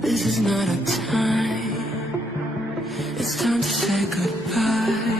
this is not a time. It's time to say goodbye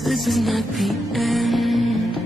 This is not the end.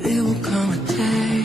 It will come a day.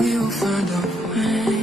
We will find a way.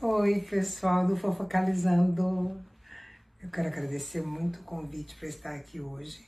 Oi, pessoal do Fofocalizando. Eu quero agradecer muito o convite para estar aqui hoje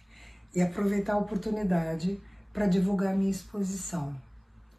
e aproveitar a oportunidade para divulgar minha exposição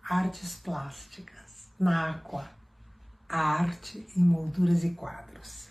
Artes Plásticas na Aqua, a arte em molduras e quadros.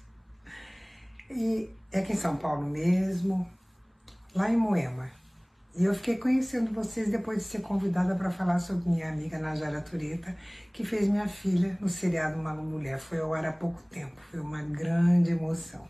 E é aqui em São Paulo mesmo, lá em Moema. E eu fiquei conhecendo vocês depois de ser convidada para falar sobre minha amiga Najara Tureta, que fez minha filha no seriado Uma Mulher. Foi ao ar há pouco tempo, foi uma grande emoção.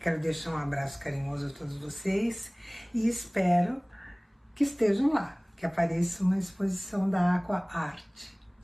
Quero deixar um abraço carinhoso a todos vocês e espero que estejam lá, que apareça uma exposição da Aqua Arte.